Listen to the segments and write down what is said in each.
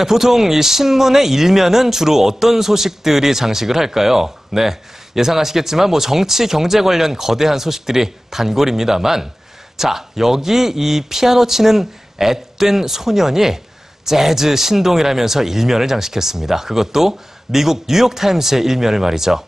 네, 보통 이 신문의 일면은 주로 어떤 소식들이 장식을 할까요? 네, 예상하시겠지만 뭐 정치, 경제 관련 거대한 소식들이 단골입니다만, 자, 여기 이 피아노 치는 앳된 소년이 재즈 신동이라면서 일면을 장식했습니다. 그것도 미국 뉴욕타임스의 일면을 말이죠.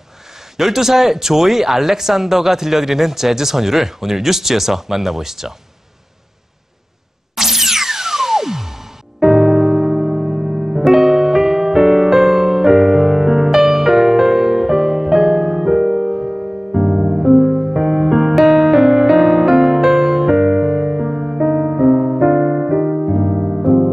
12살 조이 알렉산더가 들려드리는 재즈 선율을 오늘 뉴스지에서 만나보시죠.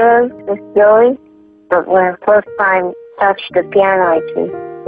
Viewers. It's But when I first time touched the piano, I just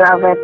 love it.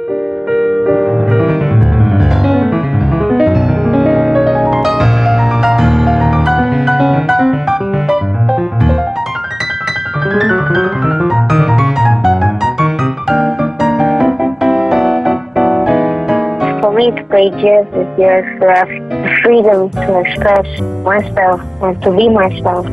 For me, to play jazz is just the freedom to express myself and to be myself.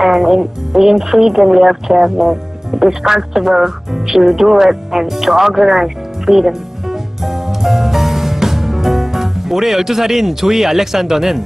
And in, within freedom, you have to have the responsible to do it and to organize freedom. 올해 12살인 조이 알렉산더는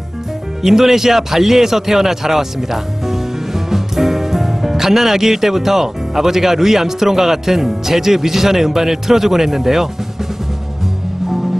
인도네시아 발리에서 태어나 자라왔습니다. 갓난 아기일 때부터 아버지가 루이 암스트롱과 같은 재즈 뮤지션의 음반을 틀어주곤 했는데요.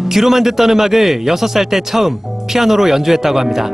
귀로만 듣던 음악을 6살 때 처음 피아노로 연주했다고 합니다.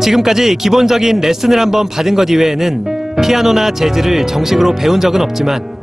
지금까지 기본적인 레슨을 한번 받은 것 이외에는 피아노나 재즈를 정식으로 배운 적은 없지만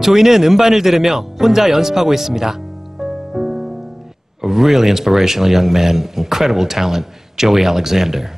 조이는 음반을 들으며 혼자 연습하고 있습니다. a really inspirational young man, incredible talent, Joey Alexander.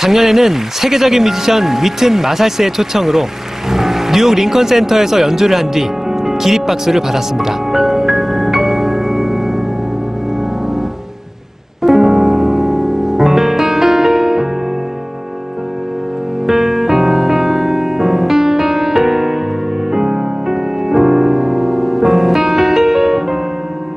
작년에는 세계적인 뮤지션 위튼 마살스의 초청으로 뉴욕 링컨 센터에서 연주를 한 뒤 기립박수를 받았습니다.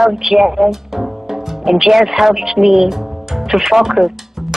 Love jazz, and jazz helps me to focus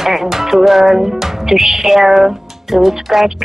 and to learn, to share, to respect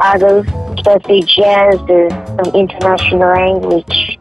others, especially jazz is an international language.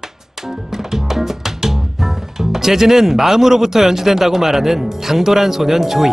재즈는 마음으로부터 연주된다고 말하는 당돌한 소년 조이.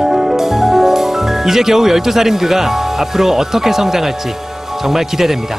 이제 겨우 12살인 그가 앞으로 어떻게 성장할지 정말 기대됩니다.